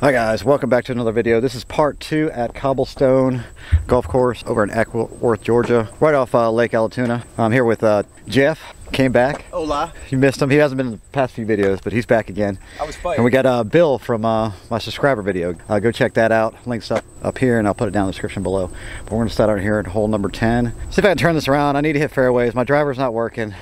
Hi guys, welcome back to another video. This is part two at Cobblestone Golf Course over in Acworth, Georgia, right off uh, Lake Allatoona. I'm here with uh, Jeff, came back. Hola. You missed him. He hasn't been in the past few videos, but he's back again. I was fired. And we got uh, Bill from uh, my subscriber video. Uh, go check that out. Links up, up here and I'll put it down in the description below. But we're gonna start out here at hole number 10. See if I can turn this around. I need to hit fairways. My driver's not working.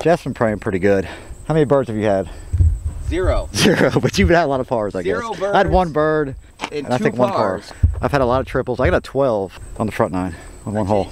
Jeff's been praying pretty good. How many birds have you had? Zero. Zero, but you've had a lot of pars, I Zero guess. I had one bird and, and I think one par. I've had a lot of triples. I got a 12 on the front nine on one hole.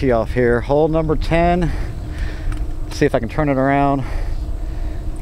Tee off here. Hole number 10. See if I can turn it around.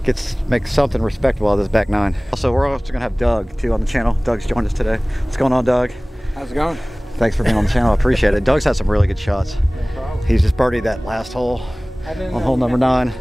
Get make something respectable out of this back nine. Also, we're also gonna have Doug too on the channel. Doug's joined us today. What's going on, Doug? How's it going? Thanks for being on the channel. I appreciate it. Doug's had some really good shots. No. He's just birdied that last hole on hole number nine.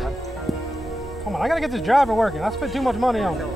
Come on, I gotta get this driver working. I spent too much money on it.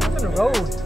That's in the road.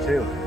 Too.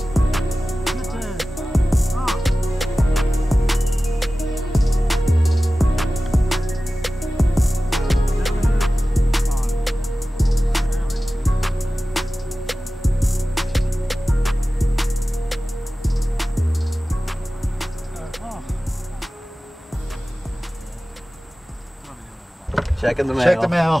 Checking the mail. Check the mail.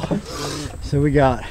So we got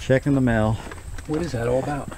checking the mail. What is that all about?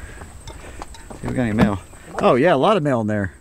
See, we got any mail? Oh yeah, a lot of mail in there.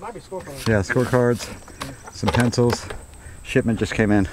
Might be scorecard. Yeah, scorecards, some pencils. Shipment just came in.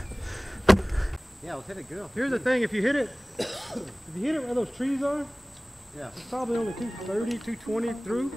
Yeah, let's hit it good. Here's the thing, if you hit it, if you hit it where those trees are, Yeah. it's probably only 230, 220 through.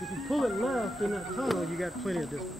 If you pull it left in that tunnel, you got plenty of distance.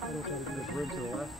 But I don't try to do this room to the left.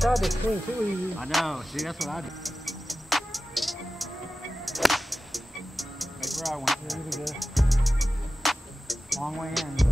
tried to too easy. I know. See, that's what I do. Where I went. Long way in.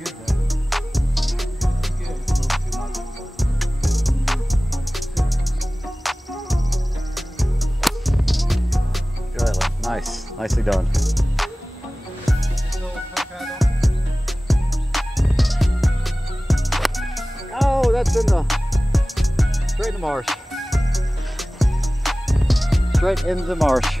In the marsh.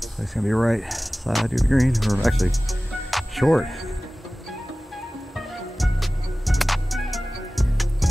So it's gonna be right side of the green, or actually short.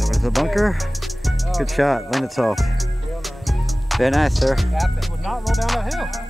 Over to the bunker. Good oh, shot. Landed soft. Real nice. Very nice, sir. It. Would not roll down that hill.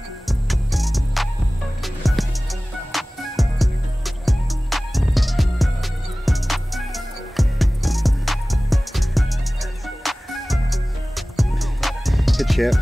Chip.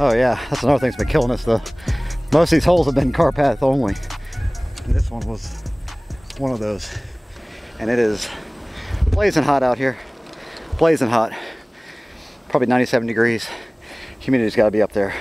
Oh yeah, that's another thing that's been killing us. though. most of these holes have been car path only. And this one was one of those. And it is blazing hot out here. Blazing hot. Probably 97 degrees. Humidity's got to be up there.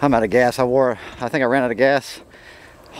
I'm out of gas. I wore, I think I ran out of gas.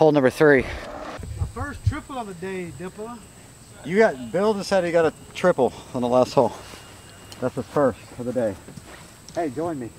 Hole number three. My first triple of the day, Dipper. You got, Bill just said he got a triple on the last hole. That's his first for the day. Hey, join me.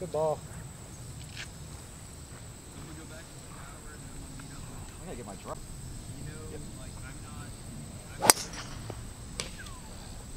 Good ball. I gotta get my drum.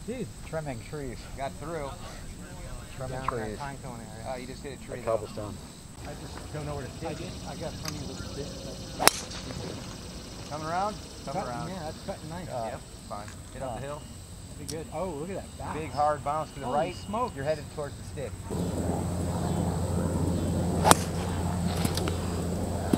Jeez. Trimming trees. Got through. Trimming Down that trees. pine cone area. Oh, you just hit a tree. And though. cobblestone. I just don't know where to I it. I got plenty of this bit. Coming around? Coming Cutting, around. Yeah, that's cutting nice. Uh, yep, fine. Hit up the uh, hill. That'd be good. Oh, look at that bounce. Big hard bounce to the Holy right. smoke. You're headed towards the stick.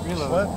Reload.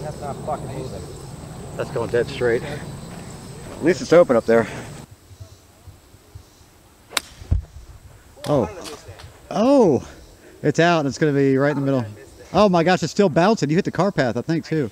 That's not fucking moving. That's going dead straight. At least it's open up there. Oh. Oh. It's out and it's going to be right in the middle. Oh my gosh, it's still bouncing. You hit the car path, I think, too.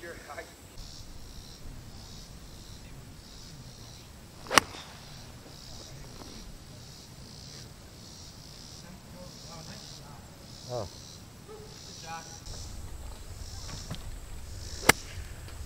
Oh.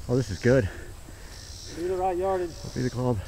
This is good. Be the right yardage. Be the club.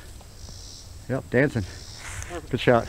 Yep, dancing. Good shot.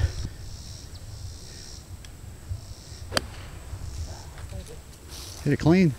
Hit it clean.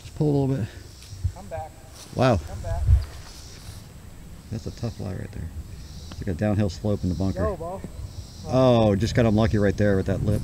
Just pull a little bit. Come back. Wow, Come back. that's a tough lie right there. It's like a downhill slope in the bunker. Go, ball. Oh, just got unlucky right there with that lip.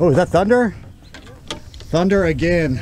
Oh, is that thunder? Thunder again.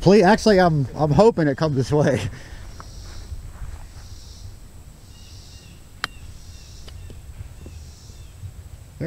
Please, actually, I'm I'm hoping it comes this way.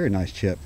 Nice chip.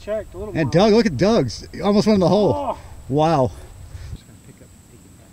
Checked a little bit. And. Doug, look at Doug's. He almost went in the hole. Oh, Wow. Just gonna pick up and take it back.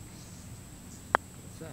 What's that?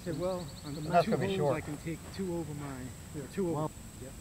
I said, well, on the That's two gonna be holes, short. I can take two over mine. Yeah, two over. Well- Yep,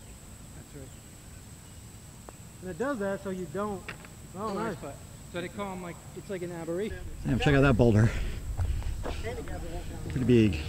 that's right. And it does that so you don't. Oh, nice. But, So they call them like it's like an aberration. Damn, check out that boulder. Pretty big.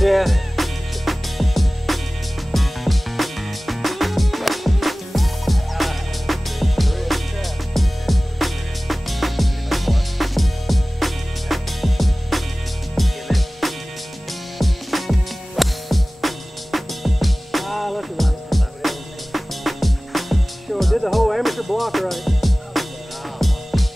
Yeah.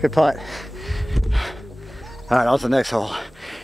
Good putt. All right, on to the next hole.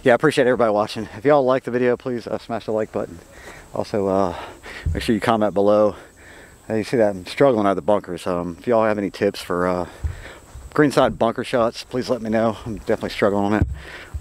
Yeah, I appreciate everybody watching. If y'all like the video, please uh, smash the like button. Also, uh, make sure you comment below. Uh, you see that I'm struggling out of the bunkers. Um, if y'all have any tips for uh, greenside bunker shots, please let me know. I'm definitely struggling on it.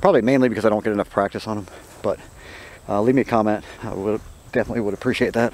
Probably mainly because I don't get enough practice on them. But uh, leave me a comment. I would definitely would appreciate that.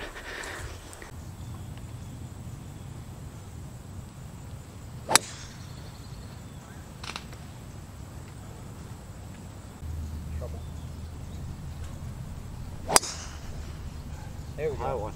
There we go.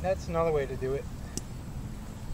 That's another way to do it.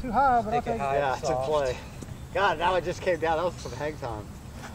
Too high, but Stick it okay. high. Yeah, and it's in soft. play. God, now it just came down. That was some hang time.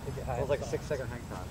Stick it high That was and like a soft. six second hang time.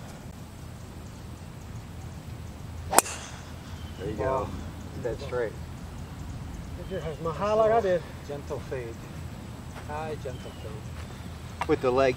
There you go. Wow. Dead straight. It just has my high like I did. Gentle fade. High, gentle fade. With the leg.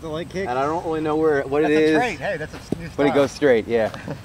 The leg kick. And I don't really know where what That's it a is. straight. Hey, that's a new But it goes straight, yeah.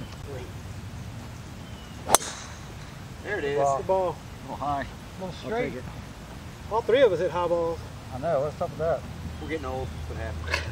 there it is. Wow. Good ball. a little high. A little I'll straight. take it. All three of us hit high balls. I know. What's up with that? We're getting old. What happened?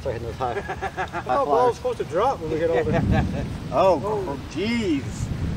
Start hitting those high. I high thought balls flyers. supposed to drop when we get older. Oh, oh, Oh. jeez.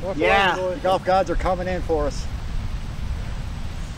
Watch the Yeah, the golf gods are coming in for us.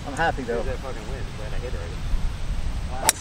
I'm happy though. There's that fucking wind. Glad I hit it right.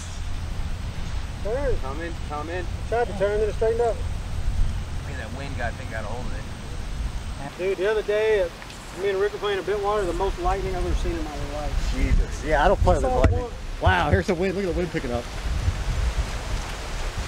Turn. Come in, come in. Tried to turn it, it straightened up. Hey, that wind got, I think, got a hold of it. Dude, the other day, me and Rick were playing a bit water, the most lightning I've ever seen in my life. Jesus. Yeah, I don't play with lightning. one- Wow, here's the wind. Look at the wind picking up.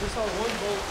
We saw one bolt.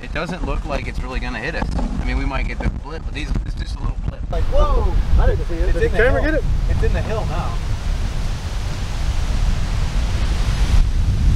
And it doesn't look like it's really gonna hit us. I mean, we might get the blip, but these it's just a little blip. Like, whoa! I didn't see it. It's Did in the the camera hill. get it? It's in the hill now.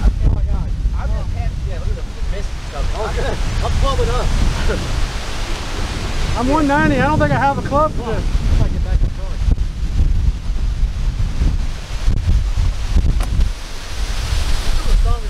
Oh my god. I'm just half, yeah, look at the mist and stuff. Oh, good. I'm clubbing up. I'm 190. I don't think I have a club for this. If I get back in front.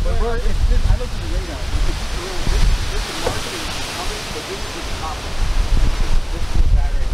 But we're- it's just- I looked at the radar. It's just a little- this- this is marking coming, but this is just popping. This is the battery.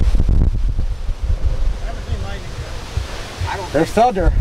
I haven't seen lightning yet. I don't There's thunder.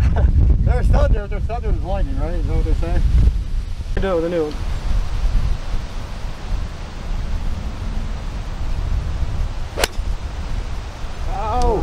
there's thunder. There's thunder. There's lightning, right? Is that what they're saying? The new one, the new one.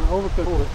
Oh! Overcooked it.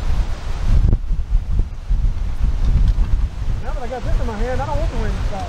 Now that I got this in my hand, I don't want the wind to stop.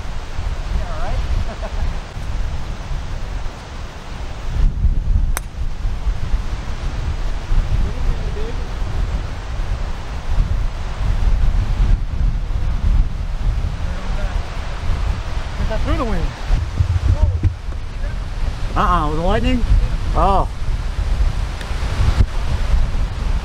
Hit that through the wind. Uh-uh, with the lightning? Oh.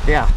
Yeah.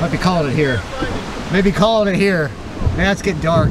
Might be calling it here. Maybe calling it here. Man, it's getting dark.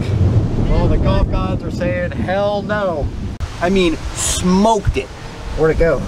Oh, the golf gods are saying hell no. I mean, smoked it. Where'd it go?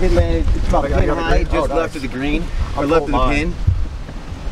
It landed Probably got pin you on the high, just Oh, left nice. of the green, or I'll left of the mine. pin.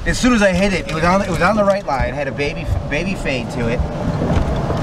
As soon as I hit it, it was on it was on the right line, It had a baby baby fade to it,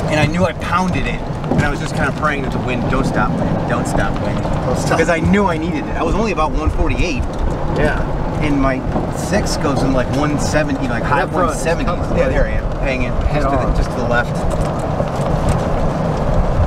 and I knew I pounded it. And I was just kind of praying that the wind don't stop wind, don't stop wind, Don't stop. because I knew I needed it. I was only about 148, Yeah. And my six goes in like 170, like high That front, 170s. Yeah, buddy. there I am, hanging Head just to, the, just to the left.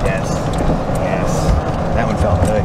Yes, yes, that one felt good.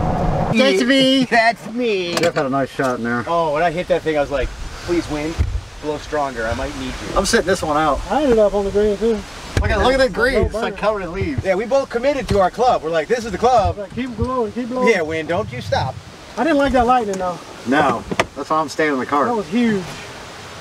That's me. That's me. Jeff had a nice shot in there. Oh, when I hit that thing, I was like, please wind, blow stronger. I might need you. I'm sitting this one out. I ended up on the green too. Look at, look at that green. It's like covered in leaves. Yeah, we both committed to our club. We're like, this is the club. Like, keep blowing, keep blowing. Yeah, wind, don't you stop. I didn't like that lightning though. No. That's why I'm staying in the car. That was huge.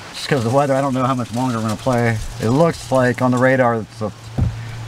Just because of the weather, I don't know how much longer we're going to play. It looks like on the radar it's a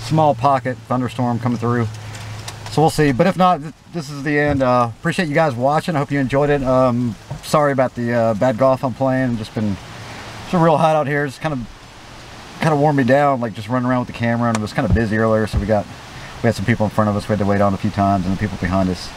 small pocket thunderstorm coming through. So we'll see. But if not, th- this is the end. Uh, appreciate you guys watching. I hope you enjoyed it. Um, sorry about the uh, bad golf I'm playing. Just been it's real hot out here. It's kind of kind of warmed me down, like just running around with the camera. And it was kind of busy earlier, so we got we had some people in front of us. We had to wait on a few times, and the people behind us.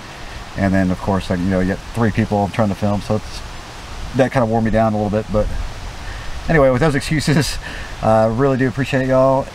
And then of course, like, you know, you get three people trying to film, so it's that kind of wore me down a little bit. But anyway, with those excuses, I uh, really do appreciate y'all.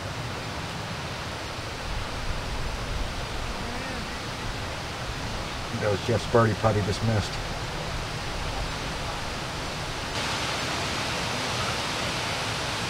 That was Jeff's birdie putty just missed.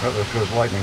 Oh, there goes lightning.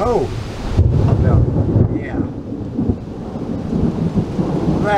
Oh!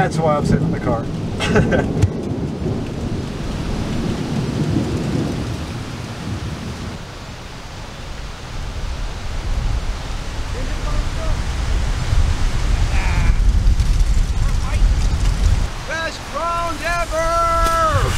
That's why I'm sitting in the car. Best round ever!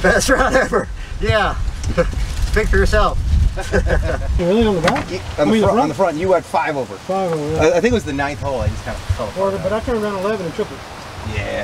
Best round ever. Yeah. Speak for yourself. You really on the back? On the, mean, front, on the front, you had five over. Five over I. I think it was the ninth hole. I just kind of fell Or, apart. but I turned around 11 and triple.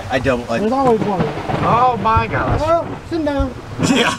Yeah, I double. I, There's always one. Oh my gosh. Well, sit down. Yeah.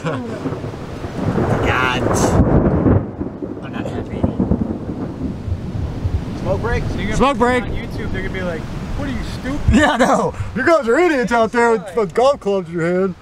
God. I'm not happy. smoke break. Smoke break. On YouTube, they're gonna be like, "What are you stupid?" Yeah, no. You guys are idiots out there with, with golf clubs in your hand.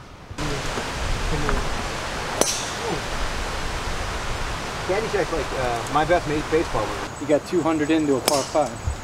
Caddyshack's like uh, my best mate baseball move. You got 200 into a par five.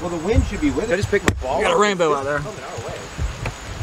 Well, the wind should be with it. I just picked my ball. You got a rainbow out there. Coming our way.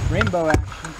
Rainbow action.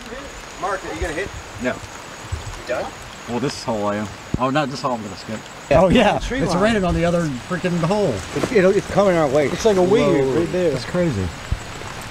Mark, are you gonna hit? No. You done? Well, this hole I am. Oh, not this hole I'm going to skip. Yeah. Oh, yeah. Tree It's line. raining on the other freaking hole. It's, it'll, it's coming our way. It's like a weird right there. That's crazy.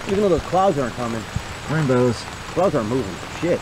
Even though those clouds aren't coming, Rainbows. clouds aren't moving. Shit.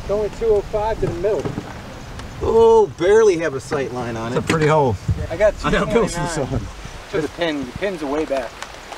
It's only 205 to the middle. Oh, barely have a sight line on it. It's a pretty hole. I got I know Bill's 229 son. To the pin. The pin's are way back.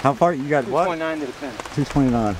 How far? You got what? 229 to the pin. 229.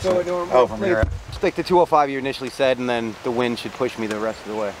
So it normally Oh, from here. Stick to 205 you initially said, and then the wind should push me the rest of the way.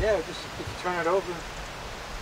Yeah, just, just turn it over.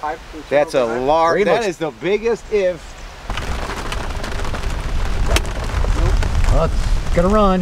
Pipe to the That's a shoulder. large. Green That looks- is the biggest if. Well, it's going to run.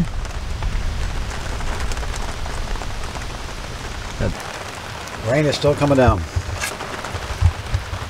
That rain is still coming down.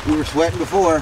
We were sweating before,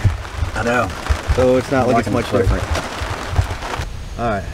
I know. so it's not like it's much quick. different. All right.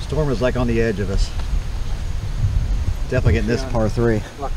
Storm is like on the edge of us. Definitely getting this par three. Lucky.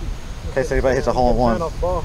In case anybody hits a hole in one. Turn off the ball.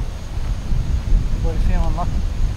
Everybody feeling lucky.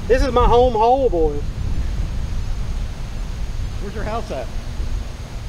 This is my home hole, boys. Where's your house at?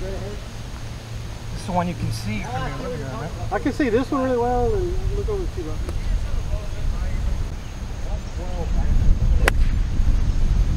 This is the one you can see from your living room. I can see this one really well, and look over the two.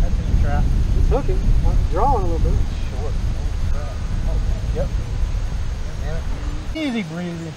That's in the trap. It's hooking. I'm drawing a little bit. Short. Yep. Easy breezy.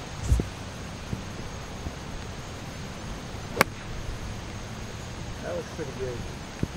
That was pretty good.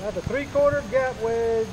That's a three-quarter gap wedge.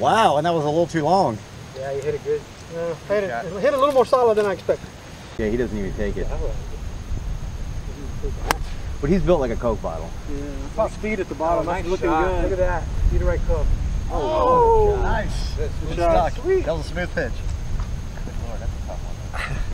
Wow, and that was a little too long. Yeah, you hit it good. Uh, hit, it, it hit a little more solid than I expected. Yeah, he doesn't even take it. But he's built like a Coke bottle. Yeah. About speed at the bottom. Oh, That's nice looking shot. good. Look at that. See the right club. Oh, Nice. Good Good shot. stuck. Sweet. That was a smooth pitch.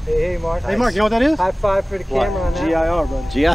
Hey, hey, Mark. Hey, Mark, you know what that is? High five for the camera on that. GIR, brother. GIR.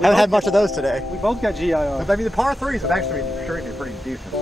Haven't had much of those today. We both got GIR. But, I mean, the par threes have actually been treating me pretty decent.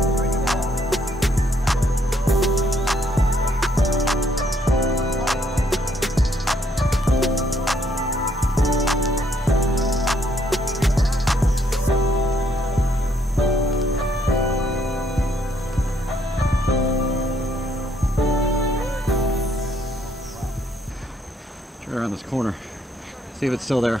If it's still there.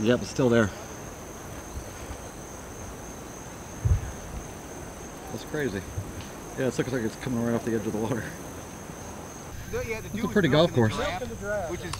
Yep, it's still there. That's crazy. Yeah, it looks like it's coming right off the edge of the water. It's a pretty golf course.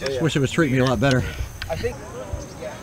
Just, Wish it was treating me a lot better. I think,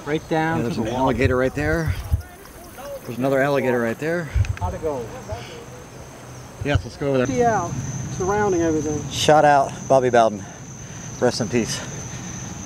Right Yeah, down there's an alligator right there. There's another alligator right there. How'd go? Yes, let's go over there. See out. Surrounding everything. Shout out Bobby Bowden. Rest in peace.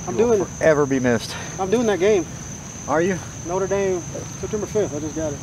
I'm you doing will forever be missed. I'm doing that game. Are you? Notre Dame, September 5th. I just got it.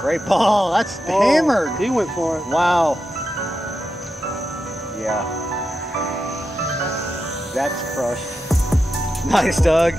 Great ball. That's oh, hammered. He went for it. Wow. Yeah. That's crushed. Nice, Doug.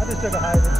I just took a high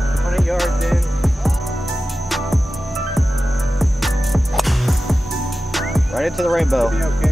Right into the rainbow.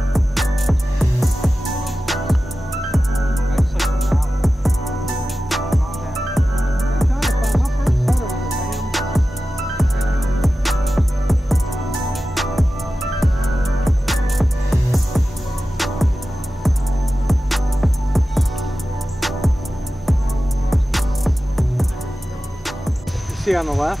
See on the left,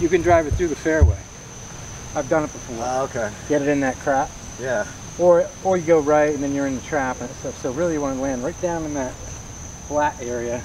you can drive it through the fairway. I've done it before. Oh, okay. Get it in that crap. Yeah. Or, or you go right and then you're in the trap and stuff. So really you want to land right down in that flat area,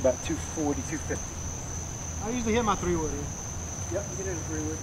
about 240, 250. I usually hit my three wood in. Yep, you get in a three wood.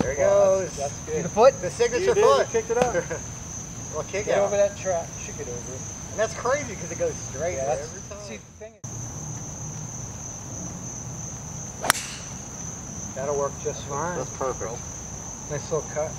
There he goes. That's good. The foot, the signature You did, foot. kicked it up. Well, kick Get out. over that trap. Should get over it. And that's crazy because it goes straight Yeah, there that's- every time. See, the thing is, that'll work just fine. That's perfect. Nice little cut.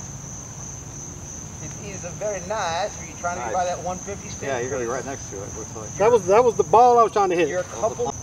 It is a very nice. Are you trying to Nice. get by that 150 stick? Yeah, you're gonna be right next to it. Looks like. That was that was the ball I was trying to hit. You're a couple.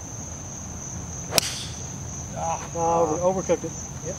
No, we overcooked it. Yep.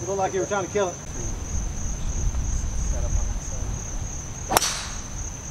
You look like you were trying to kill it.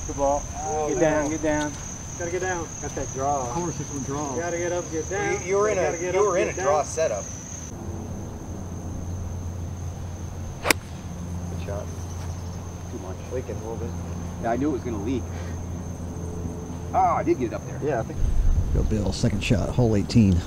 Good ball. Oh, get down, get down. Gotta get down. Got that draw. Of course, it's gonna draw. Gotta get up, get down. You, you were in Gotta a get you up, were in a get draw down. setup. Good shot. Too much. Leaking a little bit. Yeah, I knew it was gonna leak. Oh, I did get it up there. Yeah, I think. Go Bill, second shot, hole 18.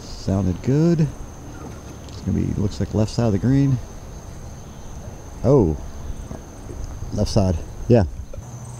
Sounded good. It's gonna be, looks like left side of the green. Oh, left side. Yeah.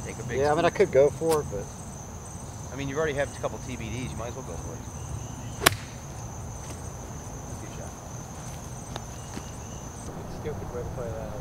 Take a big. Yeah, I mean, I could go for it, but. I mean, you already have a couple TBDs. You might as well go for it. Stupid way to play that.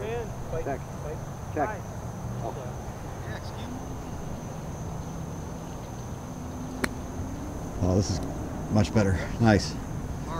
Man, fight, Check. fight. Check. Nice. Oh. Yeah, excuse me. Oh, this is much better. Nice.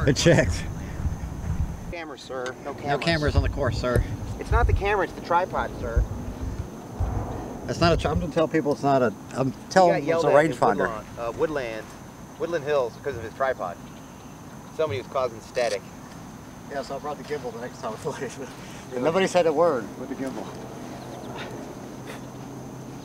It checked. Camera, sir. No cameras. No cameras on the course, sir. It's not the camera. It's the tripod, sir. It's not a. tr- I'm gonna tell people it's not a. I'm telling got them it's a rangefinder. Woodlawn, uh, Woodland, Woodland Hills, because of his tripod. Somebody was causing static. Yeah, so I brought the gimbal the next time we played. Nobody said a word with the gimbal.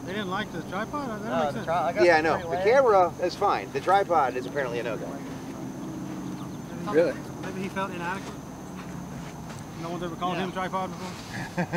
They didn't like the tripod? That No, makes the sense. tri- I got Yeah, I know. The land. camera is fine. The tripod is apparently a no-go. Really? Maybe he felt inadequate. No one's ever called him a tripod before?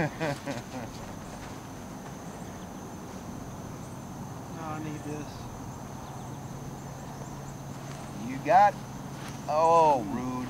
no, I need this. You got. Oh, rude.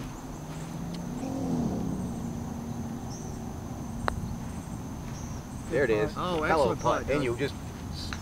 There it is. Oh, Hello, excellent putt, And you just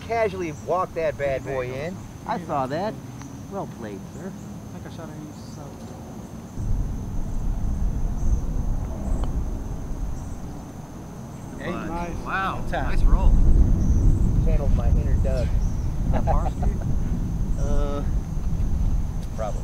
casually walk that bad boy in. I saw that. Well played, sir. I think I shot an east south. Hey, Nice. Wow, Tap. nice roll. channeled my inner Doug. That bar? Uh, probably.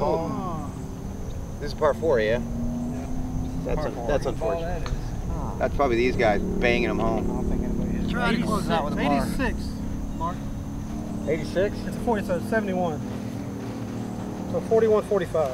Oh. This is par four, yeah. That's Par un- four. that's unfortunate. That's probably these guys banging them I home. don't think anybody is. Try to close out with a bar. 86, Mark. 86. It's a 40, so it's 71. So 41, 45.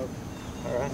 All right.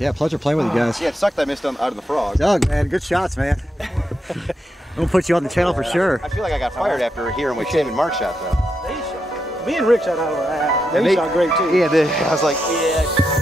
Yeah, pleasure playing with you guys. Yeah, it sucked I missed them out of the frog. Doug, man, good shots, man. I'm gonna put you on the channel for sure. I feel like I got fired after hearing what Shane and Mark shot though. They shot. Me and Rick shot out of our ass. They, they- shot great too. Yeah, they, I was like, yeah,